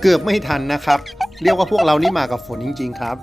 เกือบไม่ทันนะครับ เรียกว่าพวกเรานี่มากับฝนจริง ๆ ครับ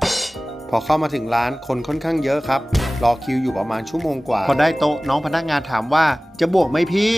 พอเข้ามาถึงร้านคนค่อนข้างเยอะครับ รอคิวอยู่ประมาณชั่วโมงกว่า พอได้โต๊ะน้องพนักงานถามว่าจะบวกไหมพี่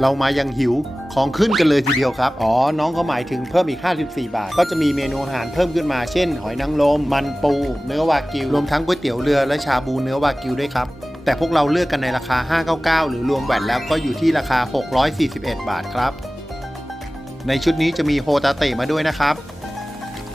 เรามายังหิวของขึ้นกันเลยทีเดียวครับ อ๋อ น้องเขาหมายถึงเพิ่มอีก 54 บาท ก็จะมีเมนูอาหารเพิ่มขึ้นมาเช่น หอยนางรมมันปู เนื้อวากิว รวมทั้งก๋วยเตี๋ยวเรือและชาบูเนื้อวากิวด้วยครับ แต่พวกเราเลือกกันในราคา 599 หรือรวมแวตแล้วก็อยู่ที่ราคา 641 บาทครับ ในชุดนี้จะมีโฮตาเตะมาด้วยนะครับ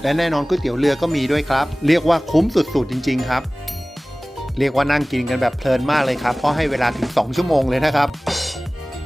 และแน่นอนก๋วยเตี๋ยวเรือก็มีด้วยครับ เรียกว่าคุ้มสุดๆจริง ๆ ครับ เรียกว่านั่งกินกันแบบเพลินมากเลยครับ เพราะให้เวลาถึง 2 ชั่วโมงเลยนะครับ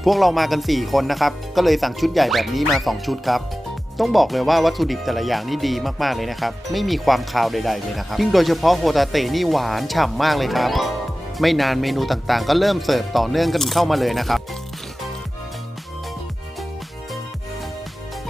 พวกเรามากัน 4 คนนะครับ ก็เลยสั่งชุดใหญ่แบบนี้มา 2 ชุดครับต้องบอกเลยว่าวัตถุดิบแต่ละอย่างนี่ดีมากๆเลยนะครับ ไม่มีความคาวใด ๆ เลยนะครับยิ่งโดยเฉพาะโฮตาเตะนี่หวานฉ่ำมากเลยครับ ไม่นานเมนูต่างๆ ก็เริ่มเสิร์ฟต่อเนื่องกันเข้ามาเลยนะครับ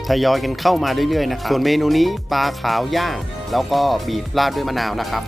ทยอยกันเข้ามาเรื่อยๆนะครับส่วนเมนูนี้ปลาขาวย่าง แล้วก็บีบราดด้วยมะนาวนะครับ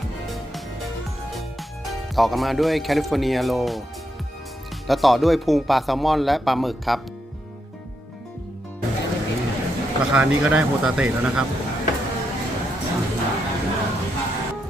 ต่อกันมาด้วยแคลิฟอร์เนียโลแล้วต่อด้วยพุงปลาแซลมอน และปลาหมึกครับ ราคานี้ก็ได้โฮตาเตะแล้วนะครับ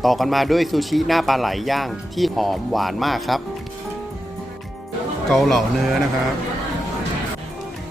ต่อกันมาด้วยซูชิหน้าปลาไหลย่างที่หอมหวานมากครับ เกาเหลาเนื้อนะครับ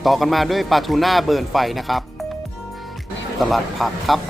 ต่อกันมาด้วยปลาทูน่าเบิร์นไฟนะครับ สลัดผักครับ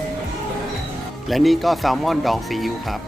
และนี่ก็แซลมอนดองซีอิ๊วครับ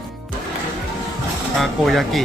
ทาโกยากิ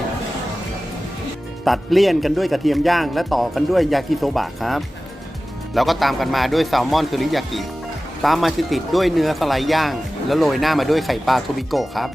ตัดเลี่ยนกันด้วยกระเทียมย่าง และต่อกันด้วยยากิโซบะครับ แล้วก็ตามกันมาด้วยแซลมอนเทริยากิ ตามมาติดๆด้วยเนื้อสไลด์ย่าง แล้วโรยหน้ามาด้วยไข่ปลาโทบิโกะครับ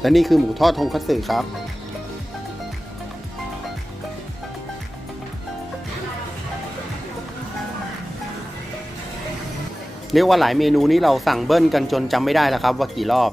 และนี่คือหมูทอดทงคัตสึครับ เรียกว่าหลายเมนูนี้เราสั่งเบิ้ลกันจนจำไม่ได้แล้วครับ ว่ากี่รอบ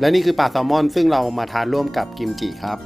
และนี่คือปลาแซลมอนซึ่งเรามาทานร่วมกับกิมจิครับ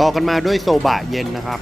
ต่อกันมาด้วยโซบะเย็นนะครับ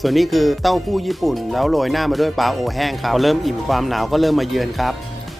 ส่วนนี้คือเต้าหู้ญี่ปุ่น แล้วโรยหน้ามาด้วยปลาโอแห้งครับพอเริ่มอิ่มความหนาวก็เริ่มมาเยือนครับ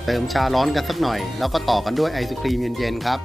เติมชาร้อนกันสักหน่อย แล้วก็ต่อกันด้วยไอศครีมเย็นๆครับ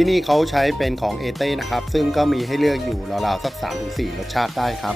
ที่นี่เขาใช้เป็นของเอเต้นะครับ ซึ่งก็มีให้เลือกอยู่ราวๆสัก 3-4 รสชาติได้ครับ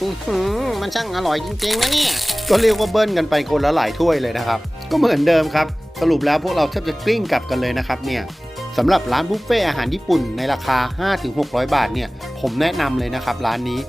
อื้อหือมันช่างอร่อยจริงๆนะเนี่ย ก็เรียกว่าเบิ้ลกันไปคนละหลายถ้วยเลยนะครับ ก็เหมือนเดิมครับ สรุปแล้วพวกเราแทบจะกลิ้งกลับกันเลยนะครับเนี่ยสำหรับร้านบุฟเฟ่อาหารญี่ปุ่นในราคา 5-600 บาทเนี่ย ผมแนะนำเลยนะครับ ร้านนี้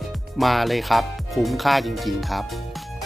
มาเลยครับ คุ้มค่าจริงๆครับ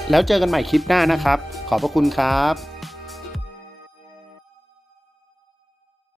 แล้วเจอกันใหม่คลิปหน้านะครับ ขอบพระคุณครับ